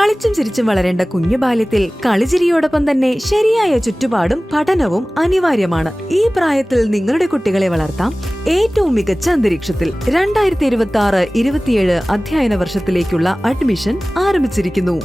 കളിച്ചും ചിരിച്ചും വളരേണ്ട കുഞ്ഞു ബാല്യത്തിൽ കളിചിരിയോടൊപ്പം തന്നെ ശരിയായ ചുറ്റുപാടും പഠനവും അനിവാര്യമാണ്. ഈ പ്രായത്തിൽ നിങ്ങളുടെ കുട്ടികളെ വളർത്താം ഏറ്റവും മികച്ച അന്തരീക്ഷത്തിൽ. രണ്ടായിരത്തി ഇരുപത്തി ആറ് ഇരുപത്തിയേഴ് അധ്യയന വർഷത്തിലേക്കുള്ള അഡ്മിഷൻ ആരംഭിച്ചിരിക്കുന്നു.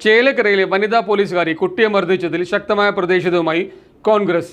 ചേലക്കരയിലെ വനിതാ പോലീസുകാരി കുട്ടിയെ മർദ്ദിച്ചതിൽ ശക്തമായ പ്രതിഷേധവുമായി കോൺഗ്രസ്.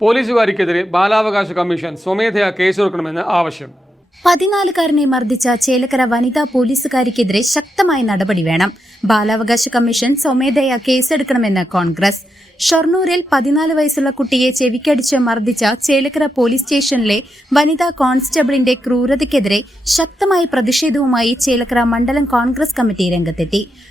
പോലീസുകാരിക്കെതിരെ ബാലാവകാശ കമ്മീഷൻ സ്വമേധയാ കേസെടുക്കണമെന്ന് ആവശ്യം. പതിനാലുകാരനെ മർദ്ദിച്ച ചേലക്കര വനിതാ പോലീസുകാരിക്കെതിരെ ശക്തമായ നടപടി വേണം. ബാലാവകാശ കമ്മീഷൻ സ്വമേധയാ കേസെടുക്കണമെന്ന് കോൺഗ്രസ്. ഷൊർണൂരിൽ പതിനാല് വയസ്സുള്ള കുട്ടിയെ ചെവിക്കടിച്ച് മർദ്ദിച്ച ചേലക്കര പോലീസ് സ്റ്റേഷനിലെ വനിതാ കോൺസ്റ്റബിളിന്റെ ക്രൂരതയ്ക്കെതിരെ ശക്തമായ പ്രതിഷേധവുമായി ചേലക്കര മണ്ഡലം കോൺഗ്രസ് കമ്മിറ്റി രംഗത്തെത്തി.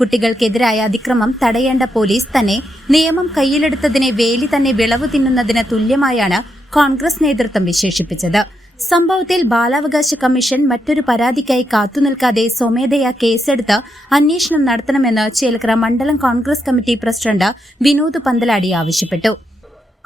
കുട്ടികൾക്കെതിരായ അതിക്രമം തടയേണ്ട പോലീസ് തന്നെ നിയമം കയ്യിലെടുത്തതിനെ വേലി തന്നെ വിളവ് തിന്നുന്നതിന് തുല്യമായാണ് കോൺഗ്രസ് നേതൃത്വം വിശേഷിപ്പിച്ചത്. സംഭവത്തിൽ ബാലാവകാശ കമ്മീഷൻ മറ്റൊരു പരാതിക്കായി കാത്തുനിൽക്കാതെ സ്വമേധയാ കേസെടുത്ത് അന്വേഷണം നടത്തണമെന്ന് ചേലക്കര മണ്ഡലം കോൺഗ്രസ് കമ്മിറ്റി പ്രസിഡന്റ് വിനോദ് പന്തലാടി ആവശ്യപ്പെട്ടു.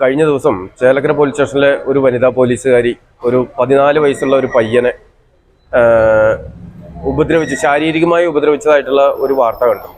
കഴിഞ്ഞ ദിവസം ചേലക്കര പോലീസ് സ്റ്റേഷനിലെ ഒരു വനിതാ പോലീസുകാരി ഒരു പതിനാല് വയസ്സുള്ള ഒരു പയ്യനെ ഉപദ്രവിച്ച് ശാരീരികമായി ഉപദ്രവിച്ചതായിട്ടുള്ള ഒരു വാർത്ത കണ്ടു.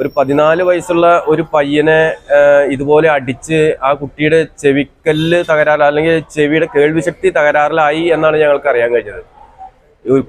ഒരു പതിനാല് വയസ്സുള്ള ഒരു പയ്യനെ ഇതുപോലെ അടിച്ച് ആ കുട്ടിയുടെ ചെവിക്കല്ല് തകരാറ് അല്ലെങ്കിൽ ചെവിയുടെ കേൾവിശക്തി തകരാറിലായി എന്നാണ് ഞങ്ങൾക്ക് അറിയാൻ കഴിഞ്ഞത്.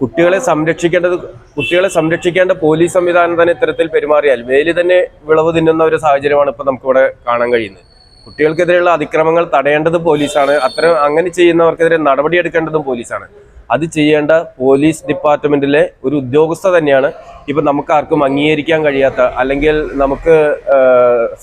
കുട്ടികളെ സംരക്ഷിക്കേണ്ടത് കുട്ടികളെ സംരക്ഷിക്കേണ്ട പോലീസ് സംവിധാനം തന്നെ ഇത്തരത്തിൽ പെരുമാറിയാൽ വേലി തന്നെ വിളവ് തിന്നുന്ന ഒരു സാഹചര്യമാണ് ഇപ്പോൾ നമുക്കിവിടെ കാണാൻ കഴിയുന്നത്. കുട്ടികൾക്കെതിരെയുള്ള അതിക്രമങ്ങൾ തടയേണ്ടത് പോലീസാണ്. അത്തരം അങ്ങനെ ചെയ്യുന്നവർക്കെതിരെ നടപടിയെടുക്കേണ്ടതും പോലീസാണ്. അത് ചെയ്യേണ്ട പോലീസ് ഡിപ്പാർട്ട്മെന്റിലെ ഒരു ഉദ്യോഗസ്ഥ തന്നെയാണ് ഇപ്പൊ നമുക്ക് ആർക്കും അംഗീകരിക്കാൻ കഴിയാത്ത അല്ലെങ്കിൽ നമുക്ക്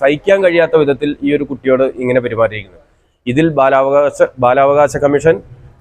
സഹിക്കാൻ കഴിയാത്ത വിധത്തിൽ ഈ ഒരു കുട്ടിയോട് ഇങ്ങനെ പെരുമാറിയിരിക്കുന്നത് ഇതിൽ ബാലാവകാശ ബാലാവകാശ കമ്മീഷൻ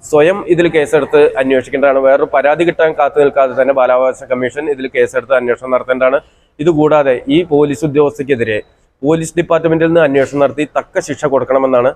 സ്വയം ഇതിൽ കേസെടുത്ത് അന്വേഷിക്കേണ്ടതാണ്. വേറൊരു പരാതി കിട്ടാൻ കാത്തു നിൽക്കാതെ തന്നെ ബാലാവകാശ കമ്മീഷൻ ഇതിൽ കേസെടുത്ത് അന്വേഷണം നടത്തേണ്ടതാണ്. ഇതുകൂടാതെ ഈ പോലീസ് ഉദ്യോഗസ്ഥയ്ക്കെതിരെ പോലീസ് ഡിപ്പാർട്ട്മെന്റിൽ നിന്ന് അന്വേഷണം നടത്തി തക്ക ശിക്ഷ കൊടുക്കണമെന്നാണ്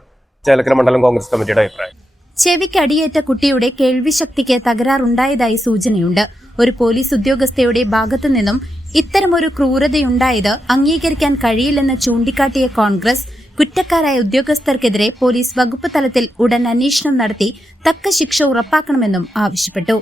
ചേലക്കര മണ്ഡലം കോൺഗ്രസ് കമ്മിറ്റിയുടെ അഭിപ്രായം. ചെവിക്കടിയേറ്റ കുട്ടിയുടെ കേൾവിശക്തിക്ക് തകരാറുണ്ടായതായി സൂചനയുണ്ട്. ഒരു പോലീസ് ഉദ്യോഗസ്ഥയുടെ ഭാഗത്തു നിന്നും ഇത്തരമൊരു ക്രൂരതയുണ്ടായത് അംഗീകരിക്കാൻ കഴിയില്ലെന്ന് ചൂണ്ടിക്കാട്ടിയ കോൺഗ്രസ് കുറ്റക്കാരായ ഉദ്യോഗസ്ഥർക്കെതിരെ പോലീസ് വകുപ്പ് തലത്തിൽ ഉടൻ അന്വേഷണം നടത്തി തക്ക ശിക്ഷ ഉറപ്പാക്കണമെന്നും ആവശ്യപ്പെട്ടു.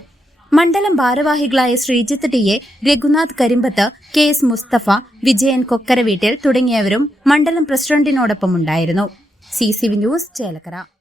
മണ്ഡലം ഭാരവാഹികളായ Sreejith T A Raghunath Karimbath K S Mustafa Vijayan കൊക്കരവീട്ടിൽ തുടങ്ങിയവരും മണ്ഡലം പ്രസിഡന്റിനോടൊപ്പം ഉണ്ടായിരുന്നു C C V news Chelakkara.